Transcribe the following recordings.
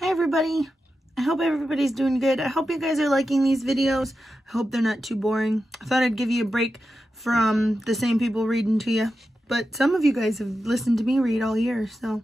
Hi everybody. I hope everybody's doing good. I hope you guys are liking these videos. I hope they're not too boring. I thought I'd give you a break from the same people reading to you. But some of you guys have listened to me read all year, so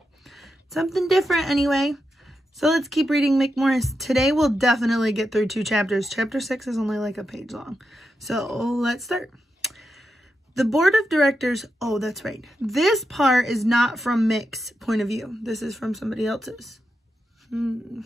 something different anyway. So let's keep reading Mick Morris. Today we'll definitely get through two chapters. Chapter 6 is only like a page long. So let's start. The board of directors, oh, that's right. This part is not from Mick's point of view. This is from somebody else's. Hmm.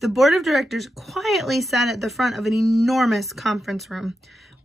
The board of directors quietly sat at the front of an enormous conference room.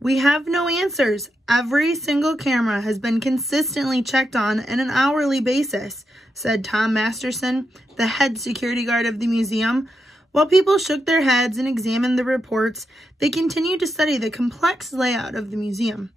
We have no answers. Every single camera has been consistently checked on on an hourly basis, said Tom Masterson, the head security guard of the museum. While people shook their heads and examined the reports, they continued to study the complex layout of the museum.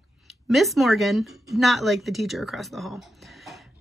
Miss Morgan, not like the teacher across the hall,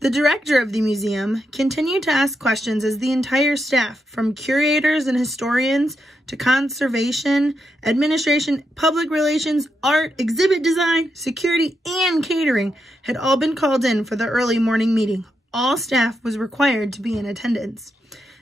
the director of the museum continued to ask questions as the entire staff, from curators and historians to conservation, administration, public relations, art, exhibit design, security, and catering, had all been called in for the early morning meeting. All staff was required to be in attendance.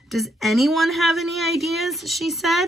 Does anyone have any ideas? She said.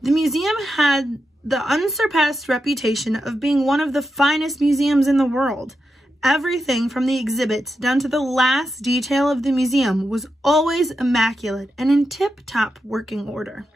The museum had the unsurpassed reputation of being one of the finest museums in the world. Everything from the exhibits down to the last detail of the museum was always immaculate and in tip-top working order.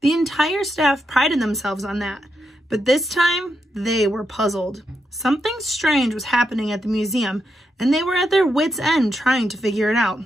The entire staff prided themselves on that, but this time they were puzzled. Something strange was happening at the museum, and they were at their wits' end trying to figure it out.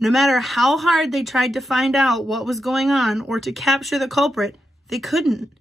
No matter how hard they tried to find out what was going on or to capture the culprit, they couldn't.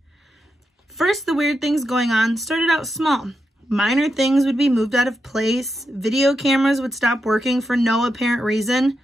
First, the weird things going on started out small. Minor things would be moved out of place, video cameras would stop working for no apparent reason,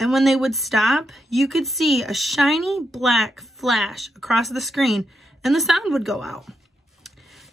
and when they would stop, you could see a shiny black flash across the screen and the sound would go out.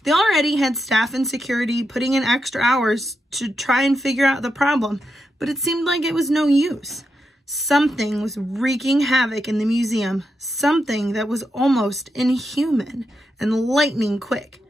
They already had staff and security putting in extra hours to try and figure out the problem, but it seemed like it was no use. Something was wreaking havoc in the museum, something that was almost inhuman and lightning quick.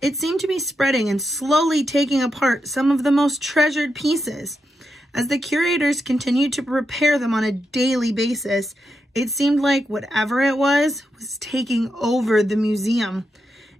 It seemed to be spreading and slowly taking apart some of the most treasured pieces. As the curators continued to repair them on a daily basis, it seemed like whatever it was was taking over the museum.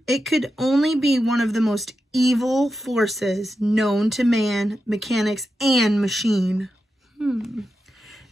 It could only be one of the most evil forces known to man, mechanics, and machine. Hmm.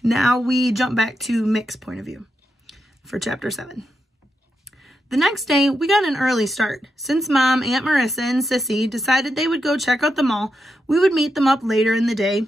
Now we jump back to Mick's point of view for chapter 7. The next day, we got an early start. Since Mom, Aunt Marissa, and Sissy decided they would go check out the mall, we would meet them up later in the day.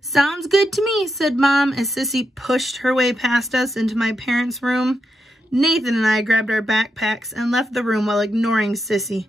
Sounds good to me, said Mom as Sissy pushed her way past us into my parents' room. Nathan and I grabbed our backpacks and left the room while ignoring Sissy.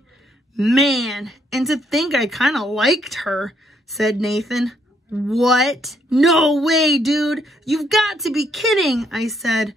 Man, and to think I kind of liked her, said Nathan. What? No way, dude. You've got to be kidding, I said.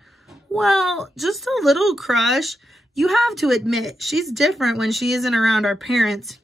Well, just a little crush. You have to admit, she's different when she isn't around our parents.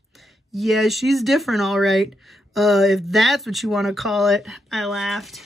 Yeah, she's different, all right. Uh, if that's what you want to call it, I laughed.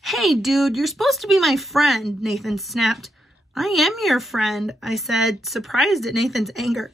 Hey, dude, you're supposed to be my friend, Nathan snapped. I am your friend, I said, surprised at Nathan's anger.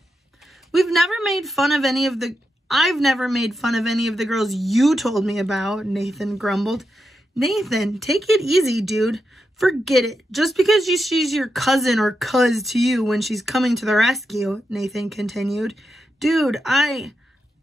We've never made fun of any of the... I've never made fun of any of the girls you told me about, Nathan grumbled. Nathan, take it easy, dude. Forget it. Just because she's your cousin or cuz to you when she's coming to the rescue, Nathan continued. Dude, I,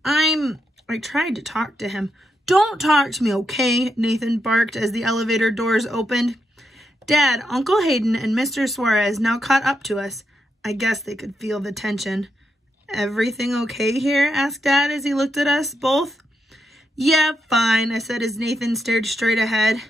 I'm, I tried to talk to him. Don't talk to me, okay? Nathan barked as the elevator doors opened. Dad, Uncle Hayden, and Mr. Suarez now caught up to us. I guess they could feel the tension. Everything okay here? asked Dad as he looked at us both. Yeah, fine, I said as Nathan stared straight ahead.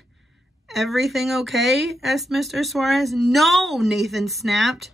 Everything okay? asked Mr. Suarez. No, Nathan snapped.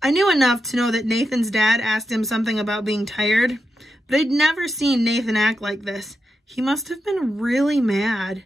I knew enough to know that Nathan's dad asked him something about being tired, but I'd never seen Nathan act like this. He must have been really mad.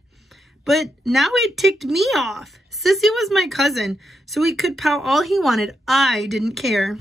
But now it ticked me off. Sissy was my cousin, so he could pout all he wanted. I didn't care.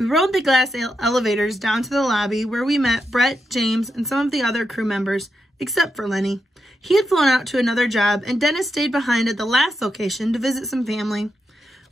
We rode the glass elevators down to the lobby where we met Brett, James, and some of the other crew members, except for Lenny. He had flown out to another job, and Dennis stayed behind at the last location to visit some family.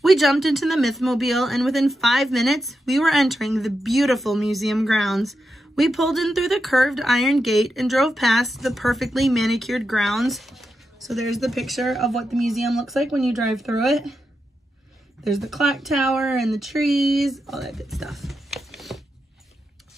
We jumped into the Mythmobile, and within five minutes, we were entering the beautiful museum grounds. We pulled in through the curved iron gate and drove past the perfectly manicured grounds. So there's the picture of what the museum looks like when you drive through it. There's the clock tower and the trees, all that good stuff.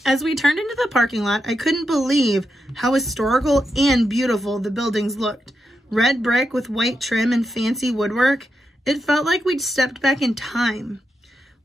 As we turned into the parking lot, I couldn't believe how historical and beautiful the buildings looked. Red brick with white trim and fancy woodwork. It felt like we'd stepped back in time.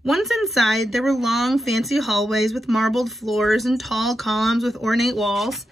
Once inside, there were long, fancy hallways with marbled floors and tall columns with ornate walls.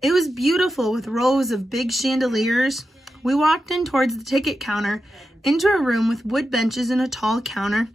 It was beautiful with rows of big chandeliers. We walked in towards the ticket counter into a room with wood benches and a tall counter.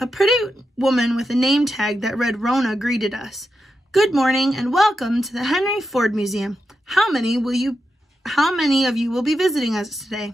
A pretty woman with a name tag that read Rona greeted us. Good morning and welcome to the Henry Ford Museum. How many will you how many of you will be visiting us today?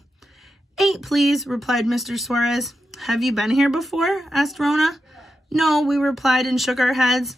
Eight, please, replied Mr. Suarez. Have you been here before? asked Rona. No, we replied and shook our heads.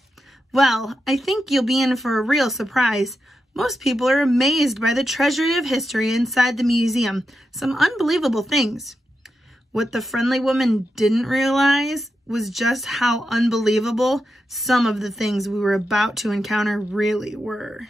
Well, I think you'll be in for a real surprise. Most people are amazed by the treasury of history inside the museum. Some unbelievable things. What the friendly woman didn't realize was just how unbelievable some of the things we were about to encounter really were.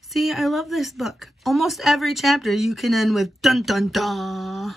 See, I love this book. Almost every chapter you can end with dun dun dun.